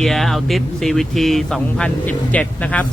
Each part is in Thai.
เกียร์เอาติส CVT 2017 นะครับ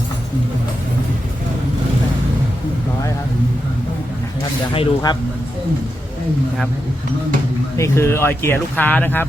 ร้อยครับครับ เดี๋ยวให้ดูครับนะครับ นี่คือออยเกียร์ลูกค้านะครับ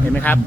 เห็นไหมครับ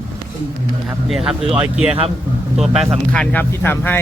นี่ครับเนี่ยครับคือออยเกียร์ครับ ตัวแปรสำคัญครับที่ทำให้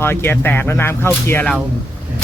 ออยเกียร์แตกแล้วน้ำเข้าเกียร์เรา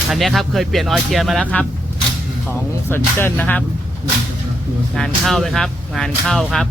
อันเนี้ยครับเคยเปลี่ยนออยเกียร์มาแล้วครับ ของเซนเจนนะครับ งานเข้าไหมครับ งานเข้าครับ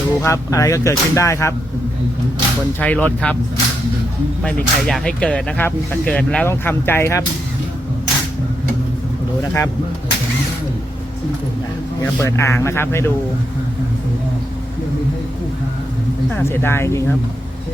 ดูครับอะไรก็เกิดขึ้นได้ครับ คนใช้รถครับ ไม่มีใครอยากให้เกิดนะครับแต่เกิดแล้วต้องทำใจครับ ดูนะครับอะนี่เราเปิดอ่างนะครับ ให้ดูน่าเสียดายจริงครับส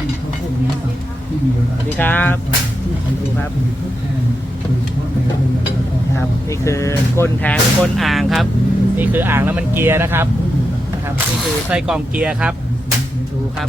วัสดีครับดูครับครับ นี่คือก้นแทงก้นอ่างครับ นี่คืออ่างน้ำมันเกียร์นะครับนะครับ นี่คือไส้กรองเกียร์ครับ ดูครับ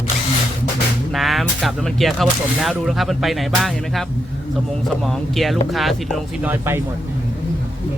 น้ำกับน้ำมันเกียร์เข้าผสมแล้วดูนะครับ มันไปไหนบ้างเห็นไหมครับ สมองสมองเกียร์ลูกค้าซินลงซินนอยไปหมด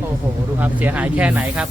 โอ้โหดูครับเสียหายแค่ไหนครับ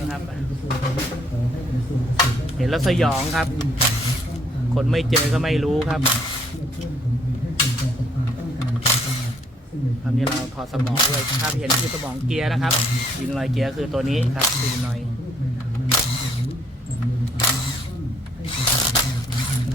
นะครับ เห็นแล้วสยองครับ คนไม่เจอก็ไม่รู้ครับ คราวนี้เราถอดสมองด้วยภาพที่เห็นคือสมองเกียร์นะครับซินนอยเกียร์คือตัวนี้ครับซินนอย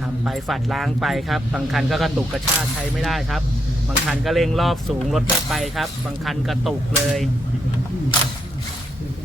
ทำไปฝัดล้างไปครับ บางคันก็กระตุกกระชากใช้ไม่ได้ครับ บางคันก็เร่งรอบสูงรถไม่ไปครับ บางคันกระตุกเลย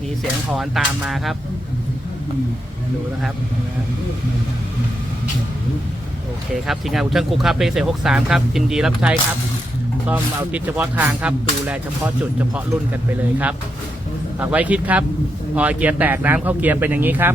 มีเสียงหอนตามมาครับ ดูนะครับ โอเคครับทีมงานอุช่างกุกครับเปเซหกสามครับยินดีรับใช้ครับซ่อมเอาติดเฉพาะทางครับ ดูแลเฉพาะจุดเฉพาะรุ่นกันไปเลยครับฝากไว้คิดครับพอเกียร์แตกน้ำเข้าเกียร์เป็นอย่างนี้ครับ